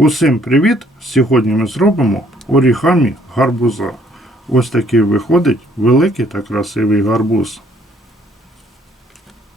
Усім привіт! Сьогодні ми зробимо орігамі гарбуза. Ось такий виходить великий та красивий гарбуз.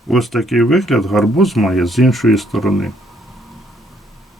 Ось такий вигляд гарбуз має з іншої сторони.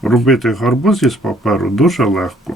Робити гарбуз із паперу дуже легко.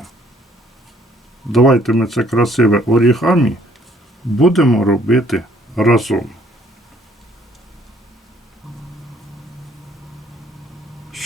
Давайте ми це красиве орігамі будемо робити разом.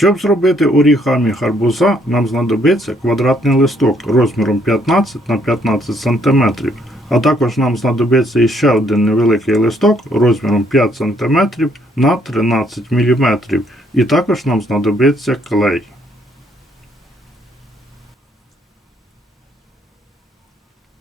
Щоб зробити орігамі гарбуза, нам знадобиться квадратний листок розміром 15 на 15 см, а також нам знадобиться іще один невеликий листок розміром 5 см на 13 мм. І також нам знадобиться клей.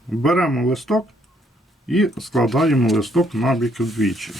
Беремо листок і складаємо листок на бік вдвічі.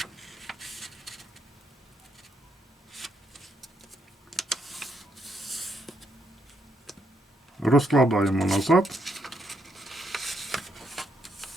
Розкладаємо назад.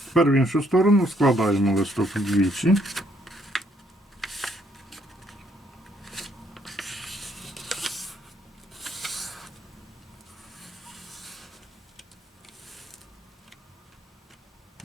Тепер в іншу сторону складаємо листок вдвічі.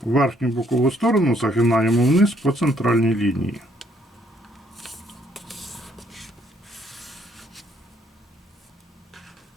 Верхню бокову сторону загинаємо вниз по центральній лінії.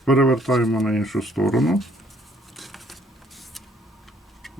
Перевертаємо на іншу сторону.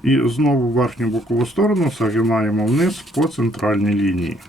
І знову верхню бокову сторону загинаємо вниз по центральній лінії.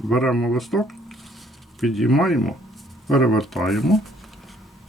Беремо листок, підіймаємо, перевертаємо,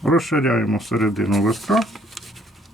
розширяємо середину листка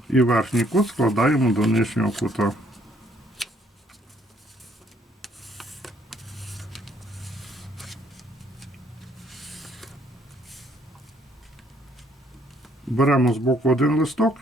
і верхній кут складаємо до нижнього кута. Беремо з боку один листок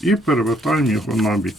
і перевертаємо його на бік.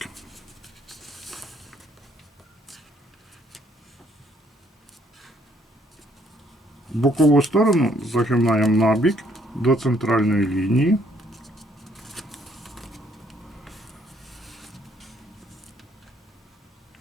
Бокову сторону загинаємо на бік до центральної лінії.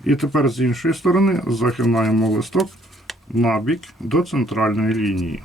І тепер з іншої сторони загинаємо листок на бік до центральної лінії.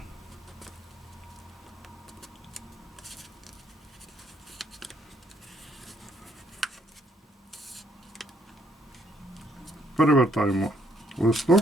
Перевертаємо листок.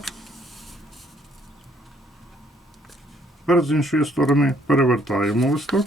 Тепер з іншої сторони перевертаємо листок.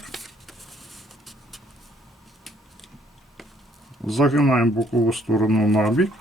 Загинаємо бокову сторону набік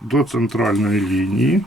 до центральної лінії.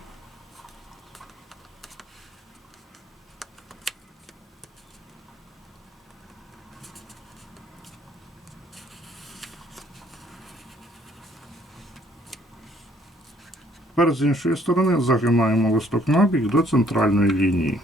Тепер з іншої сторони загинаємо листок набік до центральної лінії.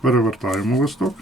Перевертаємо листок.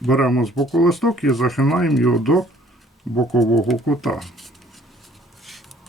Беремо з боку листок і загинаємо його до бокового кута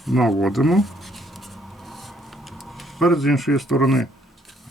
наводимо. Тепер з іншої сторони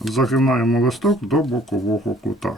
загинаємо листок до бокового кута.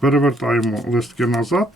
Перевертаємо листки назад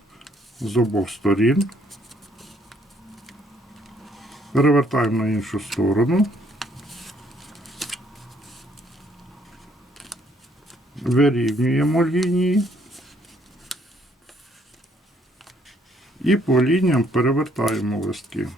з обох сторін. Перевертаємо на іншу сторону. Вирівнюємо лінії і по лініям перевертаємо листки.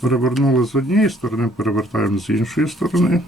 Перевернули з однієї сторони, перевертаємо з іншої сторони.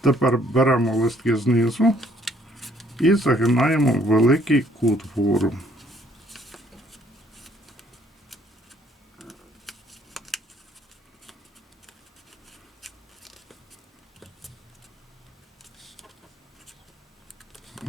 Тепер беремо листки знизу і загинаємо великий кут вгору.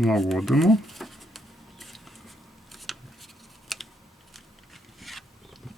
Наводимо.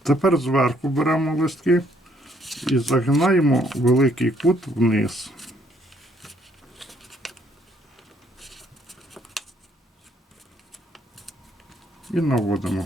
Тепер зверху беремо листки І загинаємо великий кут вниз. І наводимо.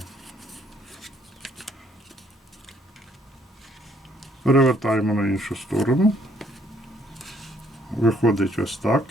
Перевертаємо на іншу сторону. Виходить ось так.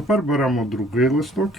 Тепер беремо другий листок.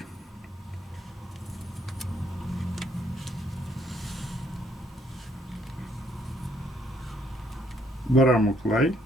Беремо клей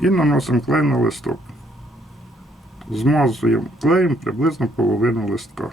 і наносимо клей на листок. Змазуємо клеєм приблизно половину листка.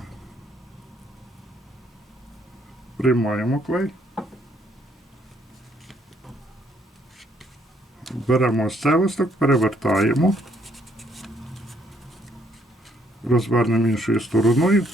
Приймаємо клей. Беремо ось цей листок, перевертаємо. Розвернемо іншою стороною.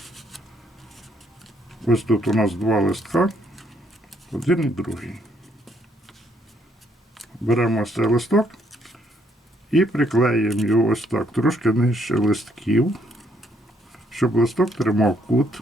Ось тут у нас два листка, один і другий. Беремо ось цей листок і приклеїмо його ось так, трошки нижче листків, щоб листок тримав кут.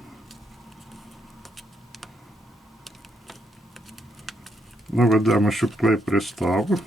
Наведемо, щоб клей пристав.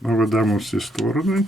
Наведемо всі сторони.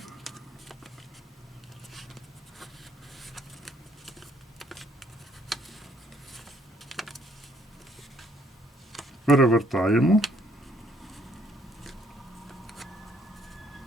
Перевертаємо.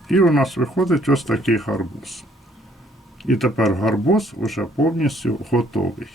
І у нас виходить ось такий гарбуз. І тепер гарбуз вже повністю готовий.